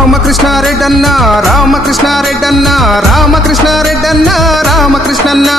రామకృష్ణారెడ్డన్న రామకృష్ణారెడ్డన్న రామకృష్ణారెడ్డన్న రామకృష్ణన్న.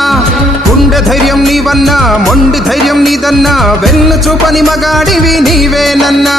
గుండె ధైర్యం నీవన్నా మొండి ధైర్యం నీదన్నా వెన్ను చూపని మగాడివి నీవేనన్నా.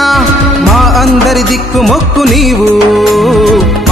మా అందరి దిక్కు మొక్కు నీవు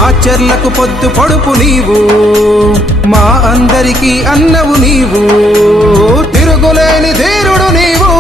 ఆచర్లకు పొద్దు పొడుపు నీవు మా అందరికీ అన్నవు నీవు తిరుగులేని ధీరుడు నీవు.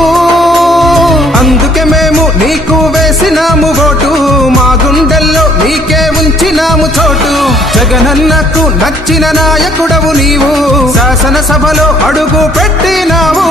అందుకే మేము నీకు వేసినాము ఓటు మా గుండెల్లో నీకే ఉంచినాము చోటు. జగనన్నకు నచ్చిన నాయకుడవు నీవు. శాసనసభలో అడుగు పెట్టినావు.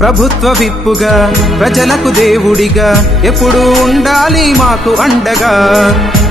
ప్రభుత్వ విప్పుగా ప్రజలకు దేవుడిగా ఎప్పుడూ ఉండాలి మాకు అండగా.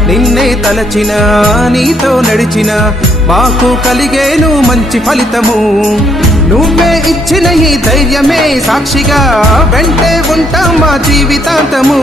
నిన్నే తలచిన నీతో నడిచిన మాకు కలిగేను మంచి ఫలితము. నువ్వే ఇచ్చిన ఈ ధైర్యమే సాక్షిగా వెంటే ఉంటాం మా జీవితాంతము.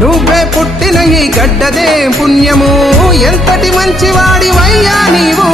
నువ్వే పుట్టిన ఈ గడ్డదే పుణ్యము. ఎంతటి మంచివాడివయ్యా నీవు?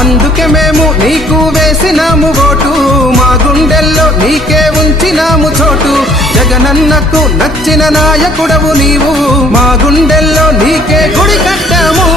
అందుకే మేము నీకు వేసినాము ఓటు. మా గుండెల్లో నీకే ఉంచినాము చోటు. జగనన్నకు నచ్చిన నాయకుడవు నీవు. మా గుండెల్లో నీకే గుడి కట్టాము.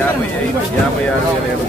యాభై ఐదు యాభై ఆరు వేల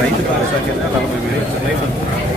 రైతు భరోసా కింద నలభై వేలు రైతు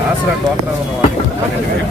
ఆసరా డోక్రా ఉన్న వాళ్ళకి పన్నెండు వేలు.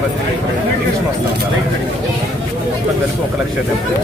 ప్రతి వస్తాం మొత్తం కలిపి ఒక లక్ష డెబ్బై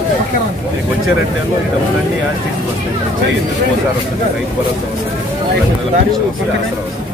మీకు వచ్చే రెండేళ్ళు ఈ డబ్బులన్నీ యాడ్ తీసుకొస్తాయి చేయి ఒకసారి వస్తుంది రైతు భరోసా వస్తుంది. ప్రతి నెల పెన్షన్ వస్తుంది ఆసరా వస్తుంది.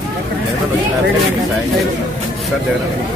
జగన్ మీకు సాయం చేస్తాం సార్ జగన్ మీకు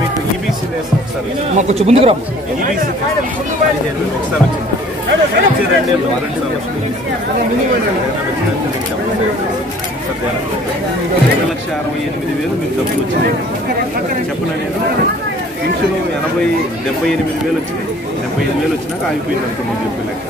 మీకు ఈబీసీ వేస్తాం ఒకసారి మాకు కొంచెం ముందుకు ఈబీసీ పదిహేను ఒకసారి వచ్చింది. ఒక లక్ష అరవై ఎనిమిది వేలు మీకు డబ్బులు వచ్చినాయి. చెప్పనా నేను పెన్షన్ ఎనభై డెబ్బై ఎనిమిది వేలు వచ్చినాయి. డెబ్బై ఎనిమిది వేలు వచ్చినాక ఆగిపోయింది అంత మీరు చెప్పే లెక్క.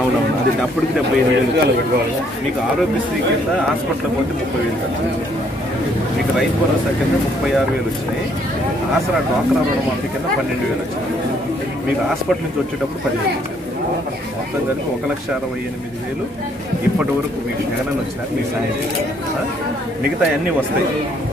అవునవును. అది అప్పటికి డెబ్బై ఎనిమిది వేలు మీకు ఆరోగ్యశ్రీ కింద హాస్పిటల్ పోతే ముప్పై వేలు మీకు రైతు భరోసా కింద ముప్పై ఆరు వేలు వచ్చినాయి. ఆసరా డ్వాక్రా రుణమాఫీ కింద పన్నెండు వేలు వచ్చినాయి. మీకు హాస్పిటల్ నుంచి వచ్చేటప్పుడు వచ్చాయి మొత్తం కలిపి ఒక లక్ష అరవై ఎనిమిది వేలు ఇప్పటి వరకు మీకు జగనన్న వచ్చినాక మీకు సాయం? మిగతా అన్నీ వస్తాయి.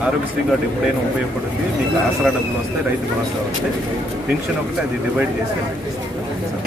ఆరోగ్యశ్రీ కార్డు ఎప్పుడైనా ఉపయోగపడుతుంది. మీకు ఆసరా డబ్బులు వస్తాయి రైతు భరోసా వస్తాయి. పెన్షన్ ఒకటి అది డివైడ్ చేసి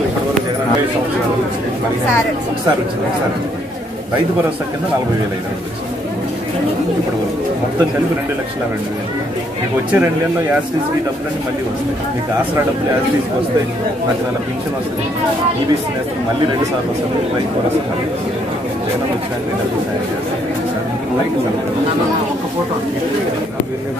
ఇప్పటి వరకు జగన్ సంవత్సరాలు. ఒకసారి వచ్చింది ఒకసారి రైతు భరోసా కింద నలభై వేలు ఐదు ఇప్పుడు మొత్తం కలిపి రెండు లక్షల రెండు వేలు మీకు వచ్చే రెండు నెలల్లో యాసిటీస్కి డబ్బులన్నీ మళ్ళీ వస్తాయి. మీకు ఆసరా డబ్బులు యాసిటీస్కి వస్తాయి. నాకు నెల పెన్షన్ వస్తుంది. ఈబీసీ నేస్తారు మళ్ళీ రెండు సార్లు వస్తుంది. బైక్ భరోసా మళ్ళీ జగన్ వచ్చినాక నేను డబ్బులు సాయం చేస్తాను రైతు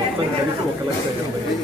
మొత్తం కలిపి ఒక లక్ష ఎనభై ఐదు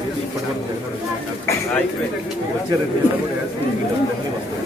వచ్చే రెండు నెలల్లో కూడా యాసిటీస్కి డబ్బులన్నీ వస్తాయి.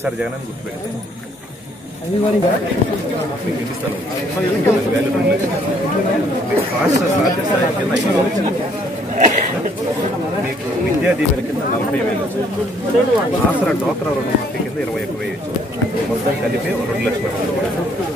సరే జగన్ గుర్తుపెట్టి మీకు రాష్ట్ర సాధ్య సాయం కింద ఐదు మీకు విద్యా దీవెన కింద నలభై వేలు. వచ్చింది. ఆసరా డోక్రా రుణమాఫీ కింద ఇరవై ఒక్క వేలు. మొత్తం కలిపి రెండు లక్షల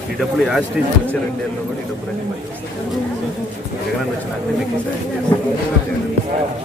ఈ డబ్బులు యాస్టేజ్కి వచ్చే రెండేళ్ళలో కూడా ఈ డబ్బులు అన్ని మళ్ళీ వస్తాయి జగన్ వచ్చినాక మీకు సాయం చేస్తాను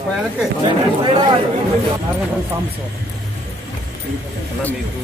అన్న మీకు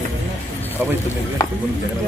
అరవై తొమ్మిది వేలు కుటుంబం జగన్.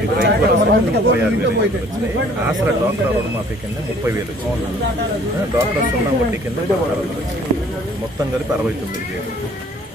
మీకు రైతు భరోసా ముప్పై ఆరు వేలు వచ్చినాయి. ఆసరా డాక్రా రుణమాఫీ కింద ముప్పై వేలు వచ్చింది డాక్రా సున్నా వడ్డీ కింద మొత్తం కలిపి అరవై తొమ్మిది వేలు.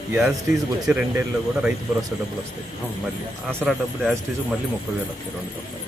ఈ యాజిటీస్ వచ్చే రెండేళ్ళలో కూడా రైతు భరోసా డబ్బులు వస్తాయి. మళ్ళీ ఆసరా డబ్బులు యాజిటీస్ మళ్ళీ ముప్పై వేలు వస్తాయి రెండు డబ్బులు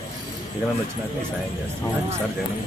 జగన్ వచ్చినాక ఈ సాయం చేస్తాను ఒకసారి జగన్.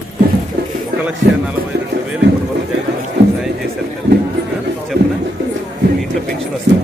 ఒక లక్ష నలభై రెండు వేలు ఇప్పటి వరకు జగన్ వచ్చిన సాయం చేశారు చెప్పనా? మీ ఇంట్లో పెన్షన్ వస్తుంది.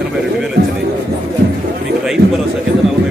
ఎనభై రెండు వేలు వచ్చినాయి. మీకు రైతు భరోసా కింద నలభై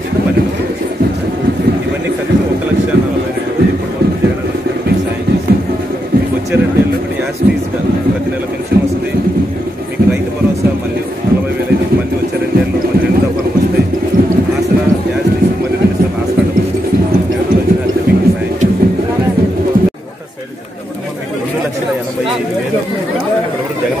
ఇప్పటివరకు జగన్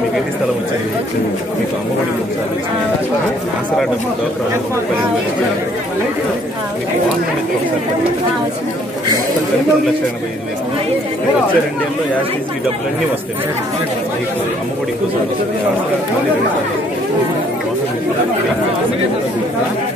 మీకు ఎన్ని స్థలం వచ్చింది మీకు అమ్మఒడి ఆసరా డబ్బులు దోకరాలు మీకు గవర్నమెంట్ ఒకసారి మొత్తం కలిపి రెండు లక్షల డబ్బులన్నీ వస్తాయి మీకు అమ్మఒడి ఇంకోసారి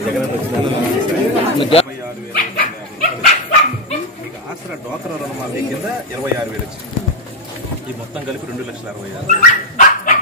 జగన్ వచ్చిన ఆసరా రుణమాఫీ కింద ఇరవై ఆరు వేలు వచ్చింది. ఈ మొత్తం కలిపి రెండు లక్షల అరవై ఆరు. వేలు.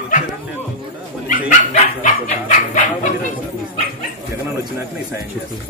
వచ్చే రెండేళ్ళు కూడా మళ్ళీ జగన్ వచ్చినాక నీ సాయం చేస్తాను.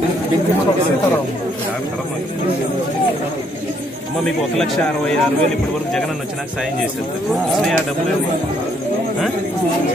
అమ్మ మీకు ఒక లక్ష అరవై ఆరు వేలు ఇప్పటి వరకు జగన్ అన్న వచ్చినాక సాయం చేశారు. వచ్చినాయి ఆ డబ్బులు.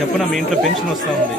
చెప్పనా మీ ఇంట్లో పెన్షన్ వస్తా ఉంది.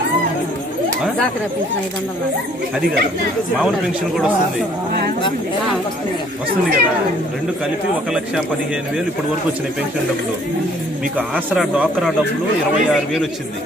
అది కాదు. మామూలు పెన్షన్ కూడా వస్తుంది. వస్తుంది. కదా. రెండు కలిపి ఒక లక్ష పదిహేను వేలు ఇప్పటి వరకు వచ్చినాయి పెన్షన్ డబ్బులు. మీకు ఆసరా డోక్రా డబ్బులు ఇరవై ఆరు వేలు వచ్చింది.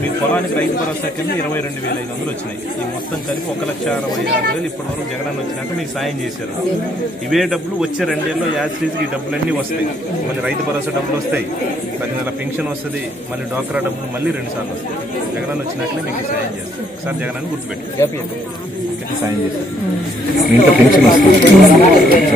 మీ పొలానికి రైతు భరోసా కింద ఇరవై రెండు వేల ఐదు వందలు వచ్చినాయి. ఈ మొత్తం కలిపి ఒక లక్ష అరవై ఆరు వేలు ఇప్పటి వరకు జగనన్న వచ్చినాక మీకు సాయం చేశారు. ఇవే డబ్బులు వచ్చే రెండేళ్ళు యాసిటీస్కి ఈ డబ్బులన్నీ వస్తాయి. మళ్ళీ రైతు భరోసా డబ్బులు వస్తాయి. పది నెలల పెన్షన్ వస్తుంది మళ్ళీ డోక్రా డబ్బులు మళ్ళీ రెండు సార్లు వస్తాయి. జగనన్న వచ్చినాకనే మీకు సాయం చేస్తారు. ఒకసారి జగనన్న గుర్తుపెట్టి సాయం చేస్తారు. మీ ఇంట్లో పెన్షన్ వస్తుంది.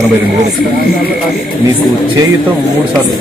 ఎనభై రెండు వేలు మీకు చేయుతో మూడు సార్లు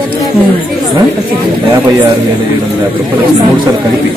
యాభై ఆరు వేల ఏడు వందల యాభై రూపాయలు మూడు సార్లు కలిపి.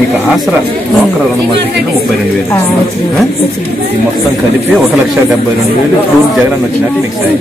మీకు ఆసరా డోక్రా రుణమాఫీ కింద ముప్పై రెండు వేలు? ఈ మొత్తం కలిపి ఒక లక్ష డెబ్బై రెండు వేలు టూర్ జగన్ వచ్చినాక మీకు సాయం.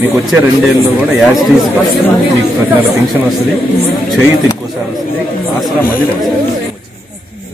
మీకు వచ్చే రెండేళ్ళు కూడా యాజిటీస్ మీకు ప్రతి నెల పెన్షన్ వస్తుంది. చేయుత ఇంకోసారి వస్తుంది. ఆసరా మళ్ళీ రెండు సార్లు వస్తుంది. దాని వాల్యూ రెండు లక్షలు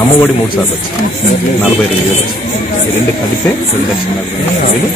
అమ్మఒడి మూడు సార్లు వచ్చింది నలభై రెండు వేలు వచ్చింది రెండు కలిపే రెండు లక్షల నలభై రెండు వేలు.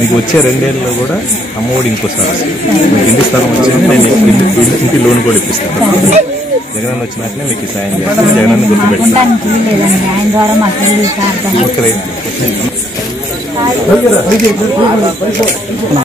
మీకు వచ్చే రెండేళ్ళలో కూడా అమ్మఒడి ఇంకోసారి వస్తుంది. మీకు ఇంటి స్థలం వచ్చింది నేను ఇంటి లోన్ కూడా ఇప్పిస్తాను. జగన్ వచ్చినాకనే మీకు సాయం చేస్తాను. జగన్ గుర్తుపెట్టాను